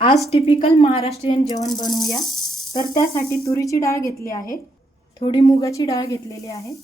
आज टिपिकल महाराष्ट्रीयन जेवण बनवूया. तर त्यासाठी तुरीची डाळ घेतली आहे. थोडी मुगाची डाळ घेतलेली आहे.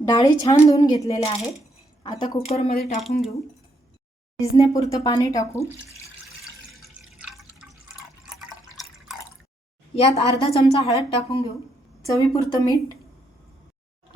डाळी छान धुवून घेतलेल्या आहेत. आता कुकरमध्ये टाकून घेऊ. शिजण्यापुरतं पाणी टाकू. यात अर्धा चमचा हळद टाकून घेऊ. चवीपुरतं मीठ.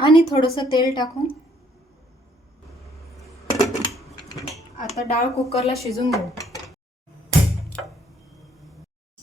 आणि थोडंसं तेल टाकून आता डाळ कुकरला शिजून घेऊ.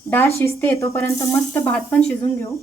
डाळ शिजते तोपर्यंत मस्त भात पण शिजून घेऊ.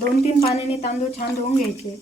दोन तीन पाण्याने तांदूळ छान धुवून घ्यायचे.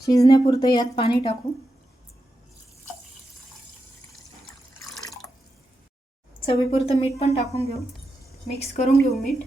शिजण्यापुरतं यात पाणी टाकू. चवीपुरतं मीठ पण टाकून घेऊ. मिक्स करून घेऊ मीठ.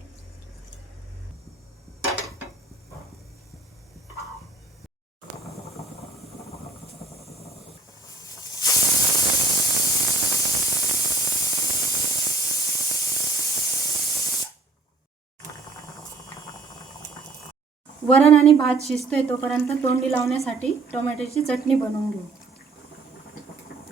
वरण आणि भात शिजतोय तोपर्यंत तोंडी लावण्यासाठी टोमॅटोची चटणी बनवून घेऊ.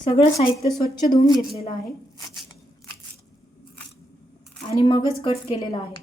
सगळं साहित्य स्वच्छ धुवून घेतलेलं आहे. आणि मगच कट केलेलं आहे.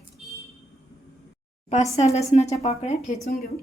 पाच सहा लसणाच्या पाकळ्या ठेचून घेऊ.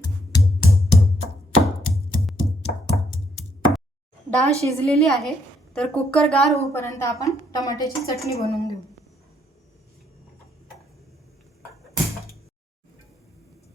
डाळ शिजलेली आहे तर कुकर गार होईपर्यंत आपण टमाट्याची चटणी बनवून घेऊ.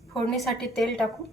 फोडणीसाठी तेल टाकू.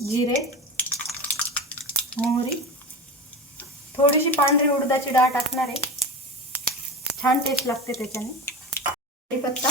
जिरे मोहरी. थोडीशी पांढरी उडदाची डाळ टाकणार आहे. छान टेस्ट लागते त्याच्याने. कढीपत्ता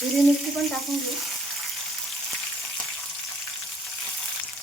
हिरवी मिरची पण टाकून घेऊ.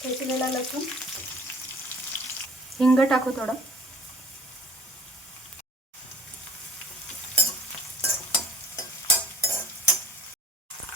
ठेचलेला लसूण. हिंग टाकू थोडं.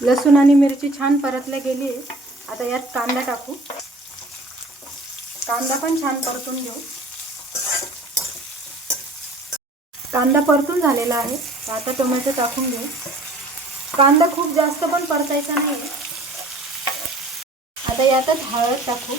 लसूण आणि मिरची छान परतल्या गेली आहे. आता यात कांदा टाकू. कांदा पण छान परतून घेऊ. कांदा परतून झालेला आहे. आता टोमॅटो टाकून घेऊ. कांदा खूप जास्त पण परतायचा नाही आता यातच हळद टाकू.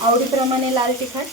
आवडीप्रमाणे लाल तिखट.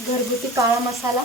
घरगुती काळा मसाला.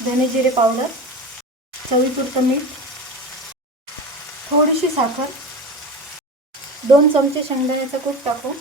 धने जिरे पावडर. चवीपुरतं मीठ थोडीशी साखर दोन चमचे शेंगदाण्याचं कूट टाकू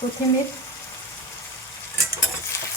कोथिंबीर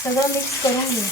सगळं मिक्स करून घेऊ.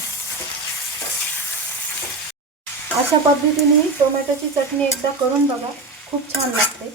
अशा पद्धतीने टोमॅटोची चटणी एकदा करून बघा खूप छान लागते.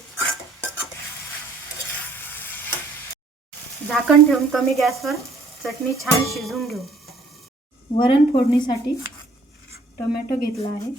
झाकण ठेवून कमी गॅसवर चटणी छान शिजवून घेऊ. वरण फोडणीसाठी टोमॅटो घेतला आहे.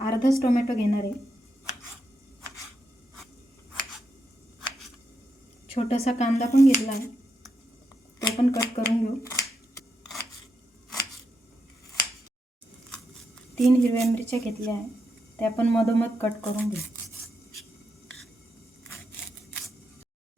अर्धाच टोमॅटो घेणार आहे. छोटासा कांदा पण घेतला आहे. तो पण कट करून घेऊ. तीन हिरव्या मिरच्या घेतल्या आहे. त्या पण मधोमध कट करून घेऊ.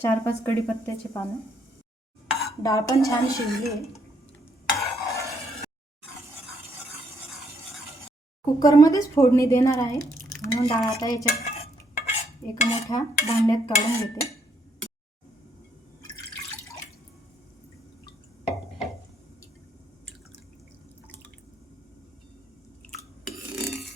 चार पाच कढीपत्त्याचे पानं. डाळ पण छान शिजली आहे. कुकरमध्येच फोडणी देणार आहे. म्हणून डाळ आता याच्यात एका मोठ्या भांड्यात काढून घेते.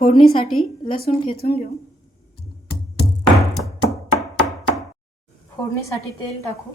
फोडणीसाठी लसूण ठेचून घेऊ. फोडणीसाठी तेल टाकू.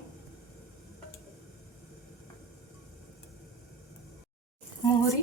मोहरी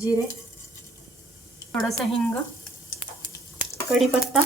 जिरे थोडासा हिंग कढीपत्ता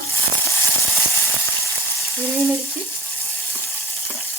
हिरवी मिरची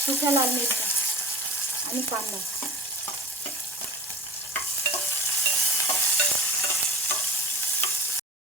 सुक्या लाल मिरच्या आणि कांदा.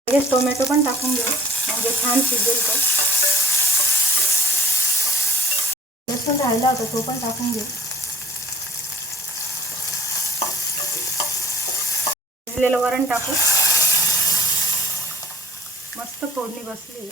लगेच टोमॅटो पण टाकून घेऊ. म्हणजे छान शिजेल तो. लसूण राहिला होता तो पण टाकून घेऊ शिजलेलं वरण टाकू. मस्त फोडणी बसली.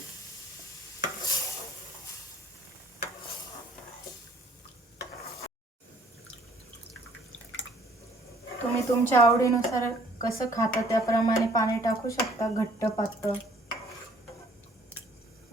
तुम्ही तुमच्या आवडीनुसार कसं खाता त्याप्रमाणे पाणी टाकू शकता घट्ट पातळ.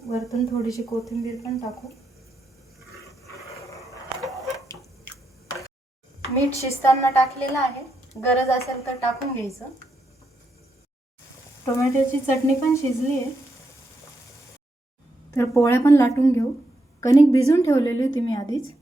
वरतून थोडीशी कोथिंबीर पण टाकू. मीठ शिजताना टाकलेलं आहे. गरज असेल तर टाकून घ्यायचं. टोमॅटोची चटणी पण शिजली आहे. तर पोळ्या पण लाटून घेऊ. कणिक भिजून ठेवलेली होती मी आधीच.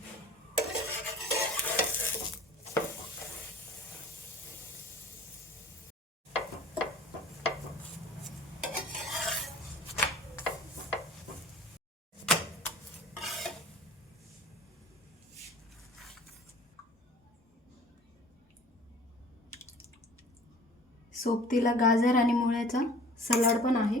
सोबतीला गाजर आणि मुळ्याचा सलाड पण आहे.